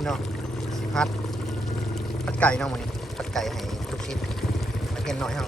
พี่น้องพัดพัดไก่เน้องมันพัดไก่ให้ทุกชิ้นพัดเกินหน่อยเฮา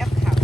กับข้าว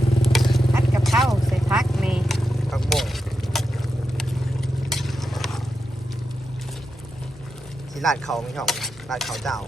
ผัดกับข้าวใส่ผักนี่ผักบ่งสิลาดเขาไม่ชอบลาดเขาเจ้า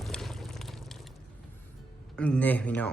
อืมนี่พี่น้อง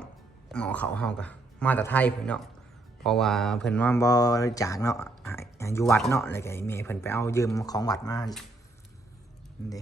หมอเขาเฮากะมาแต่ไทยพี่น้องเพราะว่าเพิ่นมาบริจาคเนาะอยู่วัดเนาะแล้วก็ไอ้เมย์เพิ่นไปเอายืมของวัดมา นี่เด้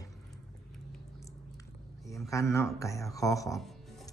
ที่สำคัญเนาะไก่ขอขอบ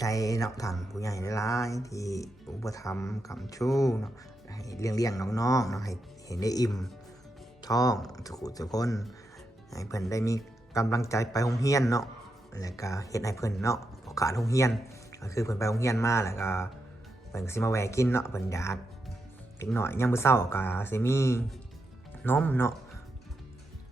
ใจเนาะทางผู้ใหญ่หลายที่อุปถัมภ์คำชู้เนาะให้เลี้ยงเลี้ยงๆน้องๆเนาะให้เห็นได้อิ่มท้องสุขุสุขคนให้เพิ่นได้มีกำลังใจไปโรงเรียนเนาะแล้วก็เฮ็ดให้เพิ่นเนาะขาดโรงเรียนก็คือเพิ่นไปโรงเรียนมาแล้วก็เพิ่นก็สิมาแวกินเนาะเพิ่นอยากเด็กน้อยยามมื้อเช้าก็สิมีนมเนาะ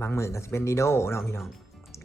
บางมื้อก็สิเป็นดีโดเนาะพี่น้อง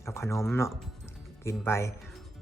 กับขนมเนาะกินไป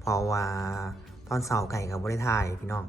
เพราะว่าตอนเสาร์ไก่กับบริทายพี่น้อง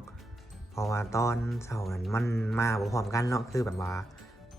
เพราะว่าตอนเสาร์นั้นมันมาบ่พร้อมกันเนาะคือแบบว่า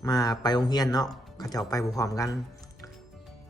มาไปโรงเรียนเนาะเขาจะเอาไปบ่พร้อมกัน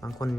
บางคน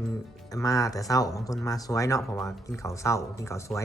มาแต่เศร้าบางคนมาสวยเนาะเพราะว่ากินข้าวเศร้ากินข้าวสวย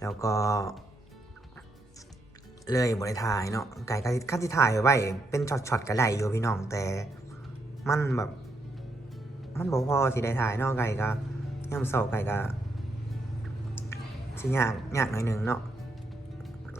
แล้วก็ เลยบริทายเนาะไก่ก็คัดที่ถ่ายไว้เป็นช็อตๆก็ได้อยู่พี่น้องแต่มันแบบ มันบ่พอสิได้ถ่ายเนาะไก่ก็ยามเสาร์ไก่ก็สิยากยากหน่อยหนึ่งเนาะ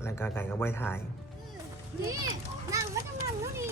แล้วก็ไก่ก็บ่ได้ถ่ายนั่งก็ต้องนั่งนู่นนี่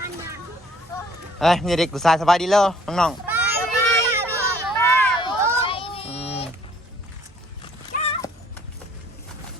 อันนั้นเอ้ยมีเด็กกูสายสบายดีเลยน้องไปไปไปๆอืม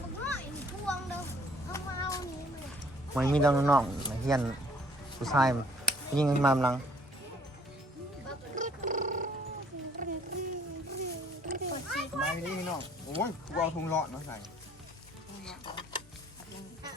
ผมว่าอีกพวงเดียวเอามาเอานี่มามันมีน้องน้องๆมาเฮียนกูสายยิงมากำลัง องโอ้ยกูเอาทุงเลาะมาใส่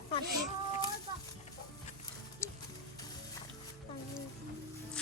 กดชี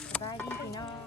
สบายดีพี่น้อง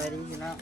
ไปดีพี่น้อง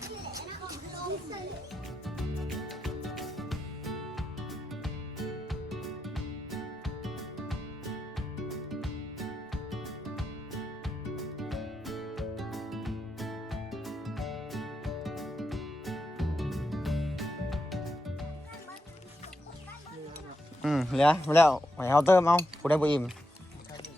อืมเหลือมาแล้วไหวเอาเติมเอากูได้บ่อิ่ม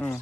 อืม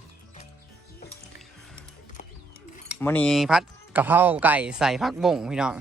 มื้อนี้พัด กะเพราไก่ใส่ผักบุ้งพี่น้อง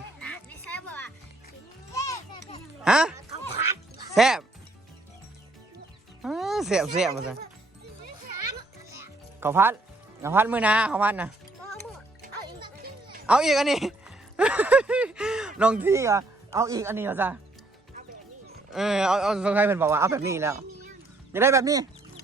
ไม่ใช่ป่ะฮะเขาพัดแซ่บอ้าแซ่บแซ่บมาซะข้าพัดข้าพัดมือนาข้าวพัดนะเอาอีกอันนี้น้องที่ก็เอาอีกอันนี้มาซะเออเอาเอาสงสัยเพิ่นบอกว่าเอาแบบนี้แล้วจะได้แบบนี้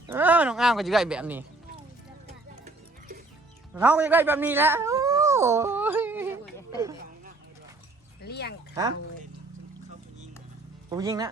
เออน้องอ้ามก็จะได้แบบนี้เราจะได้แบบนี้แล้ว เลี้ยงฮะผมยิงนะ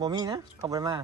บ่มีนะเขาไปมา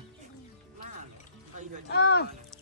เออ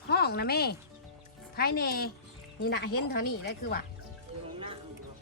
ห้องนะแม่ภายในนี่นะเห็นเท่านี้ได้คือว่า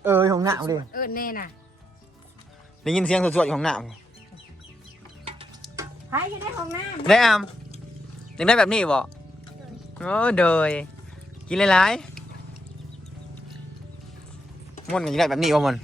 เออของหนาวดิเออแน่น่ะได้ยินเสียงสวดๆของหนาวภายจะได้ห้องน้ำได้อามยังได้แบบนี้บ่โอ้เดยกินหลายๆ มันก็ยังได้แบบนี้บ่มัน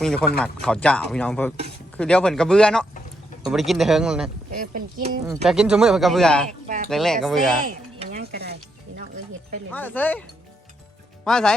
มีแต่คนหมักข้าวเจ้าพี่น้องเพิ่นคือเดี๋ยวเพิ่นกระเบื่อเนาะผมบ่ได้กินแต่เฮิงแล้วนะเออเป็นกินอืมจะกินชั่วโมงมันก็เบื่อแรกๆแรกๆก็เบื่อแซ่บอิหยังก็ได้พี่น้องเอ้ยเฮ็ดไปเลยมาใส่มาใส่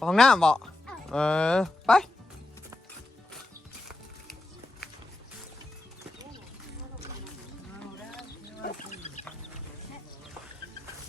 ห้องน้ำบ่เออไป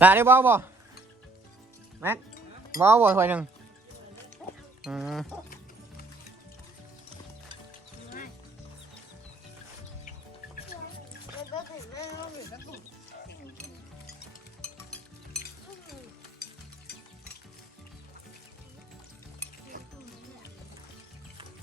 ลาได้บ่บ่แม็กบ่บ่ถ้วยหนึ่งอืม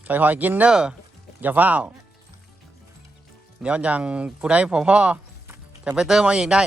ค่อยๆกินเด้ออย่าเฝ้า เดี๋ยวยังผู้ใดพอพ่อจะไปเติมเอาอีกได้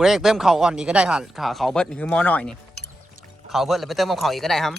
กูได้เติมเขาอ่อนอีกก็ได้ค่ะขาเขาเบิดคือมอหน่อยนี่เขาเบิดแล้วไปเติมเขาอีกก็ได้ครับ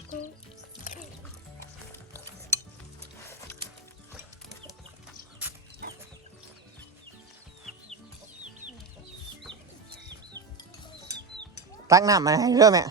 ตักน้ำมาให้เรื่อแม่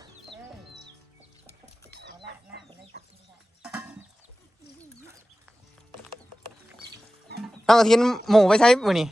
ต้องทิ้นหมูไปใช้มือนี่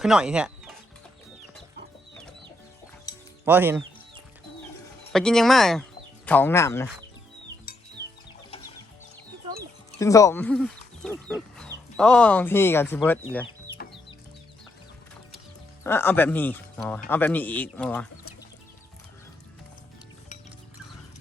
คือหน่อยแท้ ว่าทินไปกินยังไงเขาห้องน้ำนะกินสมโอ้บางทีกันสิเบิร์ดอีกเลยอะเอาแบบนี้มาวะเอาแบบนี้อีกมาวะ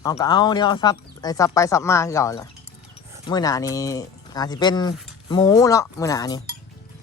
เอาก็เอาเดี๋ยวเอาซับไอ้ซับไปซับมาคือเก่าแหละมื้อหน้านี้อาจจะเป็นหมูเนาะมื้อหน้านี้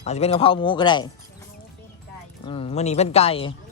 อาจจะเป็นกะเพราหมูก็ได้เป็นหมูเป็นไก่อืมมื้อนี้เป็นไก่เป็นข้าวเก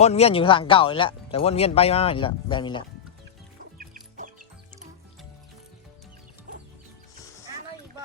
วนเวียนอยู่ทางเก่าอีกแล้วแต่วนเวียนไปมาอีกแล้วแบบนี้แหละอะมาอีกบ่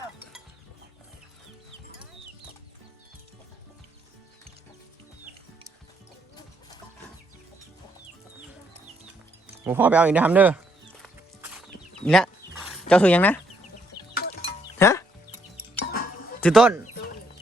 หมูพ่อไปเอาอีกนะทำเด้ออีกแล้วเจ้าคือยังนะฮะจือต้น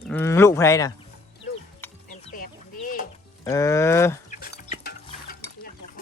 อืมลูกใครน่ะอันแซ่บอันดี เออเอดจะต้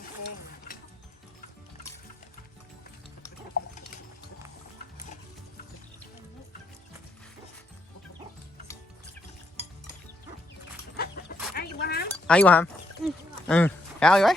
อยู่ฮะเอาอยู่หามอืมเอาอยู่ไว้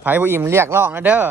ไผ่ผู้อิ่มเรียกร้องนะเด้อ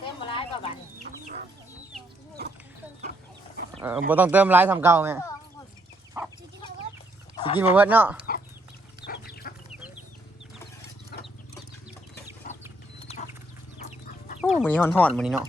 เต็มบ่ร้ายบ่บัดนี้เออบ่ต้องเติมร้ายทำเก่าไงสิกินมาเบิดเนาะโอ้มื้อนี้ฮ้อนๆมื้อนี้เนาะ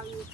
เติมเอาอีก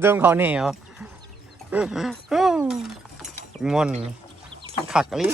เติมเขาวเหนียวมวนขักอะไรม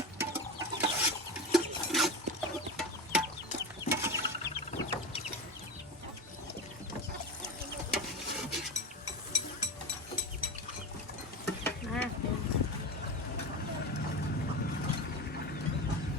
า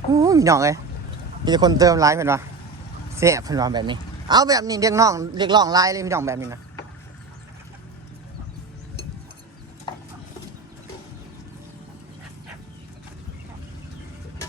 โอ้ยน้องเลยมีแต่คนเติมไลน์เพิ่นว่าเสียเพิ่นว่าแบบนี้ เอาแบบนี้เรียกน้องเรียกร้องไลน์เลยพี่น้องแบบนี้นะ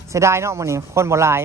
เสียดายเนาะมันนี้คนบ่หลาย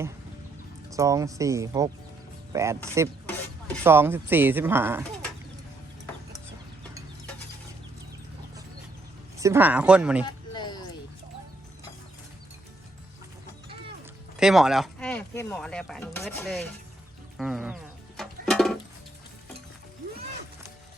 สองสี่หกแปดสิบสองสิบสี่สิบห้าสิบห้าคนมันนี้เลยเทหมอแล้ว เอ้ยพี่หมอแล้วป่านนี้มืดเลย อืม อ่า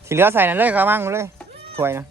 ที่เหลือใส่นั่นเลยกระมังเลยถ้วยนะ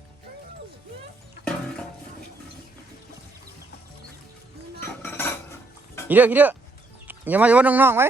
อีเด้ออีเด้ออย่ามาอยู่ว่าน้องๆไว้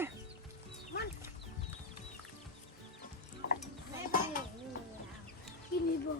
กินมีบวช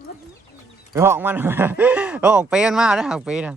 ไปห้องมันเอาออกเปย์มันมาได้อหักเปย์น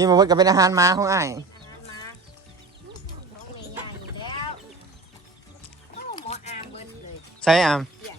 กินบ่เบิดก็เป็นอาหารหมาของอ้ายอาหารมาน้องเมย์ใหญ่อยู่แล้วโอ้หมออามเบิ้ลเลยใช่อามเกี่ยง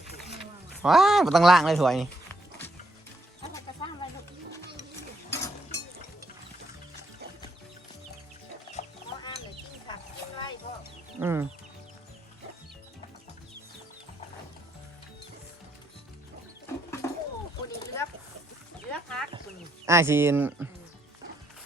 ว้ายบ่ต้องล้างเลยถ้วยนี่เอาไปกระซ้างไว้ลูกหมออามเลยกินผักกินไว้พ่ออืมโอ้คนนี้เลือกเลือกพักคนนี้อ้ายสิ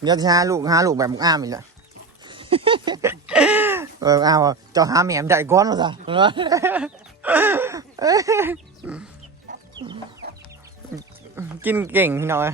เดี๋ยวสิหาลูกหาลูกแบบมุกอ้ามอีกแล้วเอออ้าวเจ้าหาแหม่มใจก้อนมาซะเห็นปะกินเก่งพี่น้อย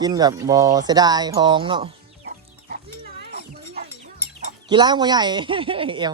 กินแบบบ่เสียดายของเนาะกินร้ายบ่ใหญ่เอ็ม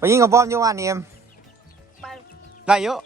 อะไปยิงกับป้อมเยอะวันนี้เอ็มไปได้เยอะ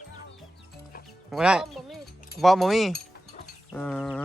ไม่ได้ต้มบ่มีป้อมบ่มีเออ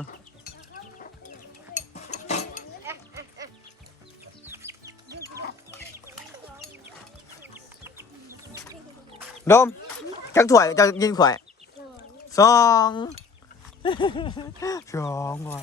โดมจักถ้วยจะกินถ้วยสองสองว่ะ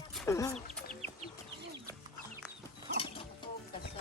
โอมกับซ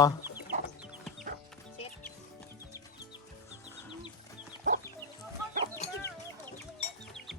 อ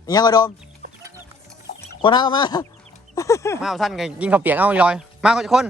อิหยังก็โดม คนหาก็มา มาเอาท่านกันกินข้าวเปียกเอาลอย มาคนคน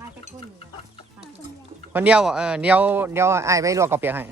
มาจะพุ่นนี่นะมาจะพุ่นคนเดียวบ่เออเดียวเดียวไอ้ายไปลวกข้าวเปียกให้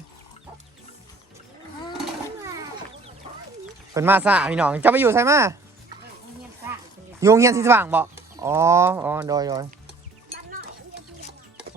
เพิ่นมาซ่าพี่น้องจะไปอยู่ไสมาเออเอาเงียบซ่าคนเดียวอยู่โรงเรียนที่สว่างบ่อ๋ออ๋อโดยโดย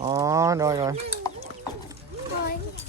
อ๋อโดยโดย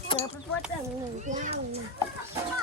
เสือไปพูดถึงหนึ่งที่ห้างนได้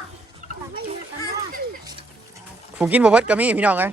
ผู้กินบ่เบิดก็มีพี่น้องเอ้ย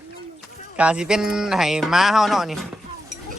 กาสิเป็นให้ม้าเฮาเนาะนี่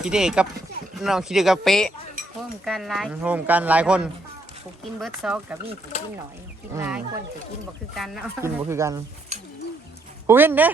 คิดเด็กกับน้องคิดเด็กกับเป๊ะพร้อมกันหลายโฮมกันหลายคนผู้กินเบิร์ดซองกับมีผู้กินหน่อยกินหลายคนจะกินบ่คือกันเนาะกินบ่คือกันผู้วินเด้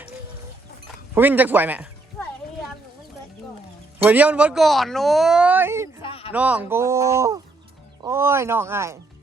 ผู้วินจักสวยแม่ช่วยเรียมหนูมันเบิดก่อนสวยเดียวมันเบิดก่อนโอ้ยกินซ่าน้องกูโอ้ยน้องไอ้ายสวยเรียงร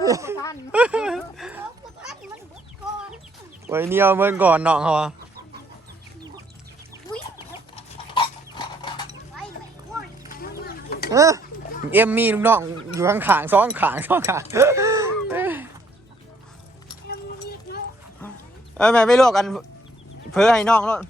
ถก่อนเบิดบ่ทันเออกูทัดมันเบิดก่อนสวยเดียวเบิดก่อนน้องเขาอะเอ้อเอ็มมีลูกน้องอยู่ข้างขางๆสองขางสองขางเอ็มอีกเนาะเออแม่ไม่ลวกกัน เพื่อให้น้องเนาะ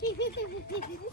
พี่พี่พี่พี่พี่พี่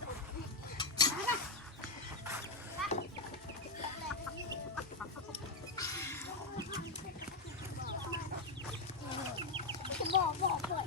บอกบอกก่อน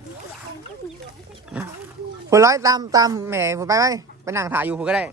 ผู้ร้อยตามตามแม่ผู้ไปไปไปนั่งถ่ายอยู่ผู้ก็ได้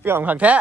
เปลี่ยนขังแท้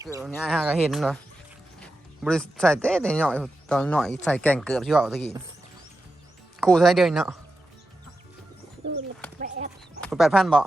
เกือบเนี่ยฮะก็เห็นเนาะบริใส่เต้แต่หน่อยตอนหน่อยใส่แกงเกือบที่ว่าตะกี้คู่ใส่เดือนเนาะ ดูแปะแปดพันบ่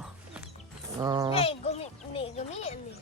อ๋อนี่ก็มีนี่ก็มีอันนี้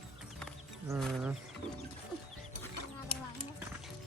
อืม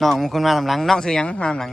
น้องมันคนมาทำหลังน้องซื้อหยังมาทำหลัง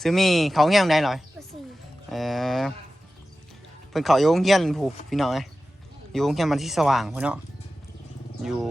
ซื้อมีเขาเงี้ยงได้หรอยก็สี่เออเพิ่นเขาอยู่โรงเรียนผูกพี่น้องไงอยู่โรงเรียนมันที่สว่างพุ่นเนาะอยู่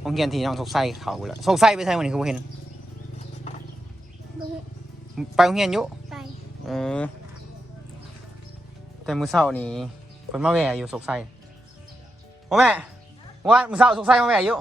โรงเรียนที่น้องสกไส้เขาแหล้วสกไส้ไปใช่วันนี้คือบ่เห็นดูไปโรงเรียนอยู่ไปเออ แต่มือเช้านี้เพิ่นมาแหวอยู่สกไส้โอ้แม่ว่ามือเช้าสกไส้มาแหวอยู่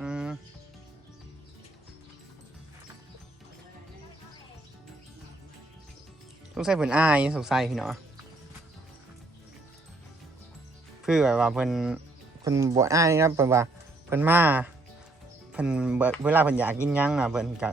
อืมสกไส้เพิ่นอายสกไส้พี่เน้องเพื่อแบบว่าเพิ่นเพิ่นบ่อายนี่นะเพิ่นว่าเพิ่นมาเพิ่นเวลาเพิ่นอยากกินยังอะเพิ่นก็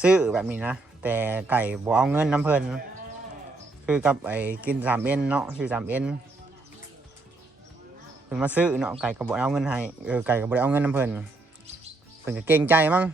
ซื้อแบบนี้นะ แต่ไก่บ่เอาเงินน้ำเพิ่น คือกับไอ้กินสามเอ็นเนาะซื้อสามเอ็นเพิ่นมาซื้อเนาะไก่ก็บ่เอาเงินให้เออไก่ก็บ่ได้เอาเงินน้ำเพิ่นเพิ่นก็เกรงใจมั้ง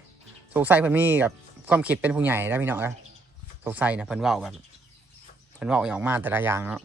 สงสัยเพิ่นมีแบบความคิดเป็นผู้ใหญ่แล้วพี่น้องเอ้ยสงสัยนะเพิ่นเว้าแบบเพิ่นเว้าอย่างมากแต่ละอย่างเนาะ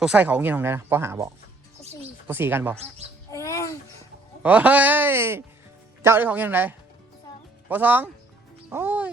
สงสัยเขาเงียนของได้นะปอหาบอกสี่ปอสี่กันบอกเอ้ยโอ้ยเจ้าได้ของเงียนของไดสองปอสองโอ้ย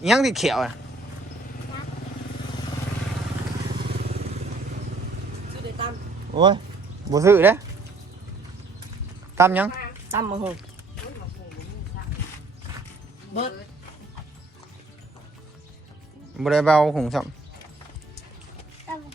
อิหยังติดเขียวอะ ซื้อได้ตาม โอ้ยบ่ซื้อเด้ตำหยัง ตามมาหงเบิด บ่ได้เบาหุงซ้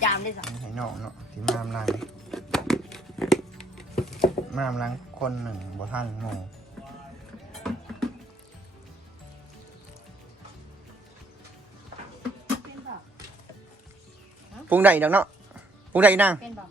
จามได้สัก ำให้น้องเนาะที่มามลังมามลังคนหนึ่งบ่ทันหมู่ เป็น ปรุงได้อีกดอกเนาะปรุงได้อีกนางเป็นบอก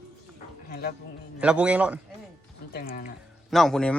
ให้เราปรุงเองเราปรุงเองโลดเออมันจังนั้นอะน้องผู้นี้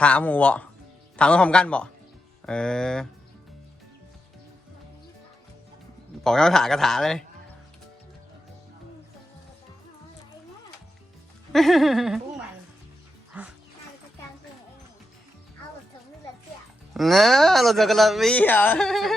ถามหมู่บ่ถามกันพร้อมกันบ่เออบอกให้มาถากระถาเลย ปรุงใหม่ทางประกันตัวเองเอาถุงนี่ละเสียเนอะเราเจอกันและเบี้ย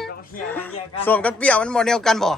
เราเที่ยวเที่ยวกันส่วนกับเปรี้ยวมันบ่เดียวกันบ่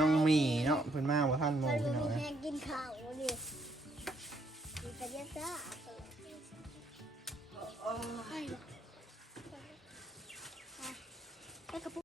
น้องมีเนาะเพิ่นมาบ่ทันโมงพี่น้องนะแม่กิน้บจ้อ้วก